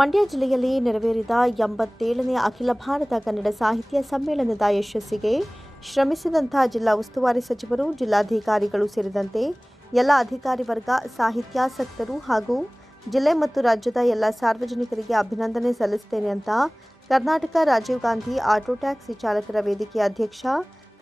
ಮಂಡ್ಯ ಜಿಲ್ಲೆಯಲ್ಲಿ ನೆರವೇರಿದ ಎಂಬತ್ತೇಳನೇ ಅಖಿಲ ಭಾರತ ಕನ್ನಡ ಸಾಹಿತ್ಯ ಸಮ್ಮೇಳನದ ಯಶಸ್ಸಿಗೆ ಶ್ರಮಿಸಿದಂಥ ಜಿಲ್ಲಾ ಉಸ್ತುವಾರಿ ಸಚಿವರು, ಜಿಲ್ಲಾಧಿಕಾರಿಗಳು ಸೇರಿದಂತೆ ಎಲ್ಲ ಅಧಿಕಾರಿ ವರ್ಗ, ಸಾಹಿತ್ಯಾಸಕ್ತರು ಹಾಗೂ ಜಿಲ್ಲೆ ಮತ್ತು ರಾಜ್ಯದ ಎಲ್ಲ ಸಾರ್ವಜನಿಕರಿಗೆ ಅಭಿನಂದನೆ ಸಲ್ಲಿಸುತ್ತೇನೆ ಅಂತ ಕರ್ನಾಟಕ ರಾಜೀವ್ ಗಾಂಧಿ ಆಟೋ ಟ್ಯಾಕ್ಸಿ ಚಾಲಕರ ವೇದಿಕೆಯ ಅಧ್ಯಕ್ಷ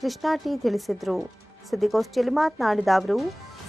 ಕೃಷ್ಣಾ ಟಿ ತಿಳಿಸಿದರು. ಸುದ್ದಿಗೋಷ್ಠಿಯಲ್ಲಿ ಮಾತನಾಡಿದ ಅವರು,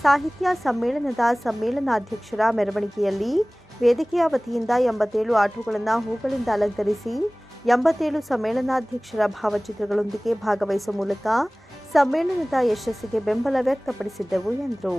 ಸಾಹಿತ್ಯ ಸಮ್ಮೇಳನದ ಸಮ್ಮೇಳನಾಧ್ಯಕ್ಷರ ಮೆರವಣಿಗೆಯಲ್ಲಿ ವೇದಿಕೆಯ ವತಿಯಿಂದ ಎಂಬತ್ತೇಳು ಆಟೋಗಳನ್ನು ಹೂಗಳಿಂದ ಅಲಂಕರಿಸಿ ಎಂಬತ್ತೇಳು ಸಮ್ಮೇಳನಾಧ್ಯಕ್ಷರ ಭಾವಚಿತ್ರಗಳೊಂದಿಗೆ ಭಾಗವಹಿಸುವ ಮೂಲಕ ಸಮ್ಮೇಳನದ ಯಶಸ್ಸಿಗೆ ಬೆಂಬಲ ವ್ಯಕ್ತಪಡಿಸಿದ್ದವು ಎಂದರು.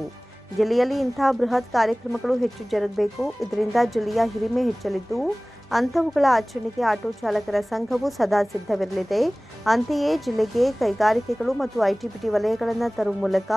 ಜಿಲ್ಲೆಯಲ್ಲಿ ಇಂತಹ ಬೃಹತ್ ಕಾರ್ಯಕ್ರಮಗಳು ಹೆಚ್ಚು ಜರುಗಬೇಕು. ಇದರಿಂದ ಜಿಲ್ಲೆಯ ಹಿರಿಮೆ ಹೆಚ್ಚಲಿದ್ದು, ಅಂಥವುಗಳ ಆಚರಣೆಗೆ ಆಟೋ ಚಾಲಕರ ಸಂಘವು ಸದಾ ಸಿದ್ಧವಿರಲಿದೆ. ಅಂತೆಯೇ ಜಿಲ್ಲೆಗೆ ಕೈಗಾರಿಕೆಗಳು ಮತ್ತು ಐಟಿಬಿಟಿ ವಲಯಗಳನ್ನು ತರುವ ಮೂಲಕ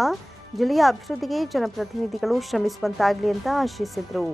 ಜಿಲ್ಲೆಯ ಅಭಿವೃದ್ಧಿಗೆ ಜನಪ್ರತಿನಿಧಿಗಳು ಶ್ರಮಿಸುವಂತಾಗಲಿ ಅಂತ ಆಶಿಸಿದರು.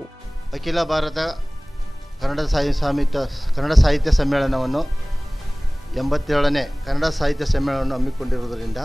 ಅಖಿಲ ಭಾರತ ಕನ್ನಡ ಸಾಹಿತ್ಯ ಸಾಮಿತ್ಯ ಕನ್ನಡ ಸಾಹಿತ್ಯ ಸಮ್ಮೇಳನವನ್ನು ಎಂಬತ್ತೇಳನೇ ಕನ್ನಡ ಸಾಹಿತ್ಯ ಸಮ್ಮೇಳನವನ್ನು ಹಮ್ಮಿಕೊಂಡಿರುವುದರಿಂದ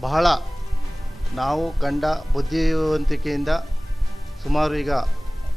ಬಹಳ ನಾವು ಕಂಡ ಬುದ್ಧಿವಂತಿಕೆಯಿಂದ ಸುಮಾರು ಈಗ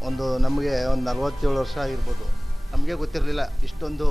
ಒಂದು ನಮಗೆ ಒಂದು ನಲವತ್ತೇಳು ವರ್ಷ ಆಗಿರ್ಬೋದು. ನಮಗೆ ಗೊತ್ತಿರಲಿಲ್ಲ ಇಷ್ಟೊಂದು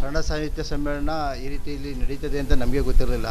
ಕನ್ನಡ ಸಾಹಿತ್ಯ ಸಮ್ಮೇಳನ ಈ ರೀತಿ ಇಲ್ಲಿ ನಡೀತದೆ ಅಂತ ನಮಗೆ ಗೊತ್ತಿರಲಿಲ್ಲ.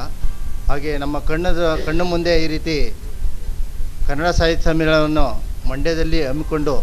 ಹಾಗೆ ನಮ್ಮ ಕಣ್ಣದ, ಕಣ್ಣು ಮುಂದೆ ಈ ರೀತಿ ಕನ್ನಡ ಸಾಹಿತ್ಯ ಸಮ್ಮೇಳನವನ್ನು ಮಂಡ್ಯದಲ್ಲಿ ಹಮ್ಮಿಕೊಂಡು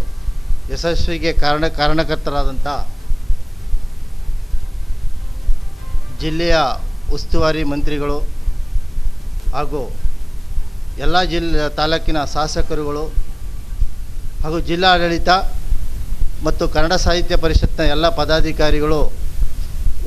ಯಶಸ್ವಿಗೆ ಕಾರಣ ಕಾರಣಕರ್ತರಾದಂಥ ಜಿಲ್ಲೆಯ ಉಸ್ತುವಾರಿ ಮಂತ್ರಿಗಳು ಹಾಗೂ ಎಲ್ಲ ಜಿಲ್ಲೆ ತಾಲೂಕಿನ ಶಾಸಕರುಗಳು ಹಾಗೂ ಜಿಲ್ಲಾಡಳಿತ ಮತ್ತು ಕನ್ನಡ ಸಾಹಿತ್ಯ ಪರಿಷತ್ನ ಎಲ್ಲ ಪದಾಧಿಕಾರಿಗಳು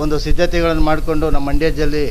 ಒಂದು ಸಿದ್ಧತೆಗಳನ್ನು ಮಾಡಿಕೊಂಡು ನಮ್ಮ ಮಂಡ್ಯದಲ್ಲಿ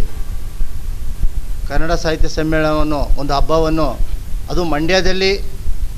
ಕನ್ನಡ ಸಾಹಿತ್ಯ ಸಮ್ಮೇಳನವನ್ನು, ಒಂದು ಹಬ್ಬವನ್ನು, ಅದು ಮಂಡ್ಯದಲ್ಲಿ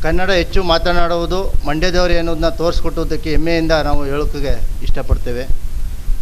ಕನ್ನಡ ಹೆಚ್ಚು ಮಾತನಾಡುವುದು ಮಂಡ್ಯದವರು ಎನ್ನುವುದನ್ನ ತೋರಿಸ್ಕೊಟ್ಟುವುದಕ್ಕೆ ಹೆಮ್ಮೆಯಿಂದ ನಾವು ಹೇಳೋಕ್ಕೆ ಇಷ್ಟಪಡ್ತೇವೆ.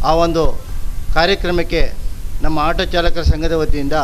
ಆ ಒಂದು ಕಾರ್ಯಕ್ರಮಕ್ಕೆ ನಮ್ಮ ಆಟೋ ಚಾಲಕರ ಸಂಘದ ವತಿಯಿಂದ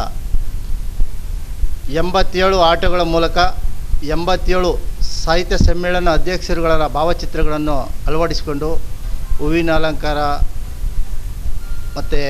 ಎಂಬತ್ತೇಳು ಆಟೋಗಳ ಮೂಲಕ ಎಂಬತ್ತೇಳು ಸಾಹಿತ್ಯ ಸಮ್ಮೇಳನ ಅಧ್ಯಕ್ಷರುಗಳ ಭಾವಚಿತ್ರಗಳನ್ನು ಅಳವಡಿಸಿಕೊಂಡು ಹೂವಿನ ಅಲಂಕಾರ ಮತ್ತು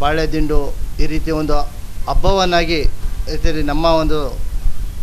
ಬಾಳೆದಿಂಡು ಈ ರೀತಿ ಒಂದು ಹಬ್ಬವನ್ನಾಗಿ ನಮ್ಮ ಒಂದು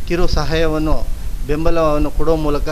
ಕಿರು ಸಹಾಯವನ್ನು ಬೆಂಬಲವನ್ನು ಕೊಡುವ ಮೂಲಕ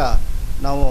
ನಾವು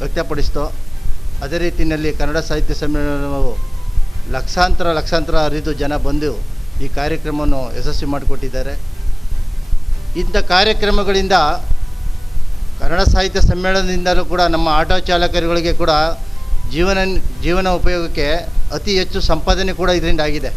ವ್ಯಕ್ತಪಡಿಸ್ತೋ. ಅದೇ ರೀತಿಯಲ್ಲಿ ಕನ್ನಡ ಸಾಹಿತ್ಯ ಸಮ್ಮೇಳನವು ಲಕ್ಷಾಂತರ ಲಕ್ಷಾಂತರ ಅರಿದು ಜನ ಬಂದು ಈ ಕಾರ್ಯಕ್ರಮವನ್ನು ಯಶಸ್ವಿ ಮಾಡಿಕೊಟ್ಟಿದ್ದಾರೆ. ಇಂಥ ಕಾರ್ಯಕ್ರಮಗಳಿಂದ ಕನ್ನಡ ಸಾಹಿತ್ಯ ಸಮ್ಮೇಳನದಿಂದಲೂ ಕೂಡ ನಮ್ಮ ಆಟೋ ಚಾಲಕರುಗಳಿಗೆ ಕೂಡ ಜೀವನ ಜೀವನ ಉಪಯೋಗಕ್ಕೆ ಅತಿ ಹೆಚ್ಚು ಸಂಪಾದನೆ ಕೂಡ ಇದರಿಂದ ಆಗಿದೆ.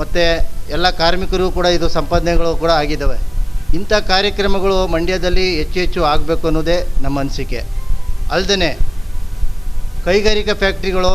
ಮತ್ತು ಎಲ್ಲ ಕಾರ್ಮಿಕರಿಗೂ ಕೂಡ ಇದು ಸಂಪಾದನೆಗಳು ಕೂಡ ಆಗಿದ್ದಾವೆ. ಇಂಥ ಕಾರ್ಯಕ್ರಮಗಳು ಮಂಡ್ಯದಲ್ಲಿ ಹೆಚ್ಚು ಹೆಚ್ಚು ಆಗಬೇಕು ಅನ್ನೋದೇ ನಮ್ಮ ಅನಿಸಿಕೆ. ಅಲ್ಲದೇ ಕೈಗಾರಿಕಾ ಫ್ಯಾಕ್ಟ್ರಿಗಳು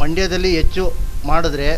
ಮಂಡ್ಯದಲ್ಲಿ ಹೆಚ್ಚು ಮಾಡಿದ್ರೆ,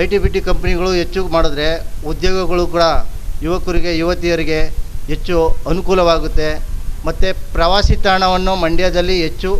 ಐ ಟಿ ಬಿ ಟಿ ಕಂಪ್ನಿಗಳು ಹೆಚ್ಚು ಮಾಡಿದ್ರೆ ಉದ್ಯೋಗಗಳು ಕೂಡ ಯುವಕರಿಗೆ, ಯುವತಿಯರಿಗೆ ಹೆಚ್ಚು ಅನುಕೂಲವಾಗುತ್ತೆ. ಮತ್ತು ಪ್ರವಾಸಿ ತಾಣವನ್ನು ಮಂಡ್ಯದಲ್ಲಿ ಹೆಚ್ಚು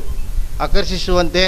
ಆಕರ್ಷಿಸುವಂತೆ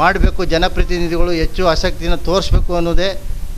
ಮಾಡಬೇಕು, ಜನಪ್ರತಿನಿಧಿಗಳು ಹೆಚ್ಚು ಆಸಕ್ತಿಯನ್ನು ತೋರಿಸ್ಬೇಕು ಅನ್ನೋದೇ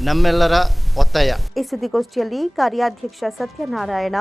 ನಮ್ಮೆಲ್ಲರ ಒತ್ತಾಯ. ಈ ಸುದ್ದಿಗೋಷ್ಠಿಯಲ್ಲಿ ಕಾರ್ಯಾಧ್ಯಕ್ಷ ಸತ್ಯನಾರಾಯಣ,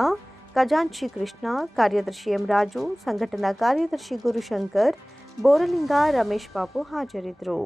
ಖಜಾಂಚಿ ಕೃಷ್ಣ, ಕಾರ್ಯದರ್ಶಿ ಎಂ ರಾಜು, ಸಂಘಟನಾ ಕಾರ್ಯದರ್ಶಿ ಗುರುಶಂಕರ್, ಬೋರಲಿಂಗ ರಮೇಶ್ ಬಾಬು ಹಾಜರಿದ್ದರು.